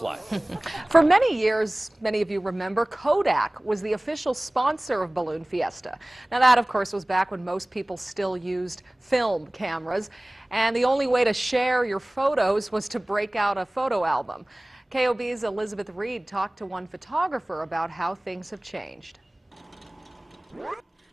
fly. For many years, many of you remember, Kodak was the official sponsor of Balloon Fiesta. Now that, of course, was back when most people still used film cameras, and the only way to share your photos was to break out a photo album. KOB's Elizabeth Reed talked to one photographer about how things have changed.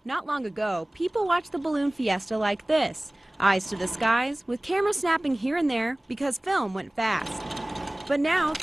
Not long ago, people watched the balloon fiesta like this, eyes to the skies, with cameras snapping here and there because film went fast. But now,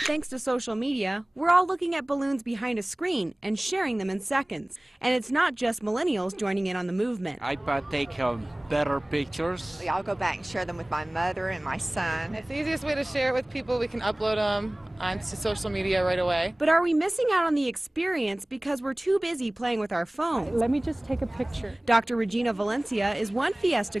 thanks to social media, we're all looking at balloons behind a screen and sharing them in seconds. And it's not just millennials joining in on the movement. iPad take um, better pictures. I'll go back and share them with my mother and my son. It's the easiest way to share it with people. We can upload them onto social media right away. But are we missing out on the experience because we're too busy playing with our phones? Let me just take a picture. Dr. Regina Valencia is one fiesta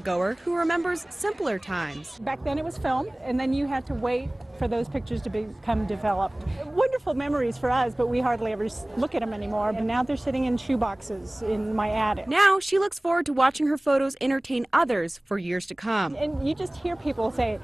goer who remembers simpler times. Back then it was filmed, and then you had to wait for those pictures to become developed. Wonderful memories for us, but we hardly ever look at them anymore. And now they're sitting in shoeboxes in my attic. Now she looks forward to watching her photos entertain others for years to come. And you just hear people say,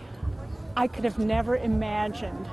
I could have never imagined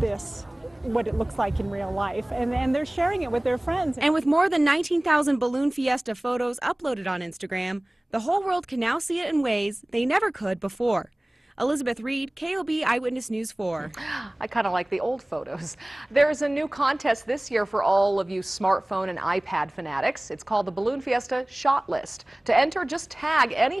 this what it looks like in real life. And, and they're sharing it with their friends. And with more than 19,000 balloon fiesta photos uploaded on Instagram the whole world can now see it in ways they never could before Elizabeth Reed, KOB Eyewitness News 4. I kind of like the old photos. There's a new contest this year for all of you smartphone and iPad fanatics. It's called the Balloon Fiesta Shot List. To enter, just tag any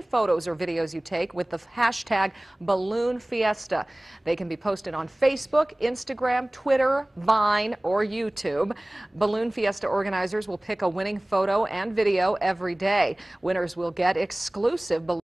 photos or videos you take with the hashtag Balloon Fiesta. They can be posted on Facebook, Instagram, Twitter, Vine, or YouTube. Balloon Fiesta organizers will pick a winning photo and video every day. Winners will get exclusive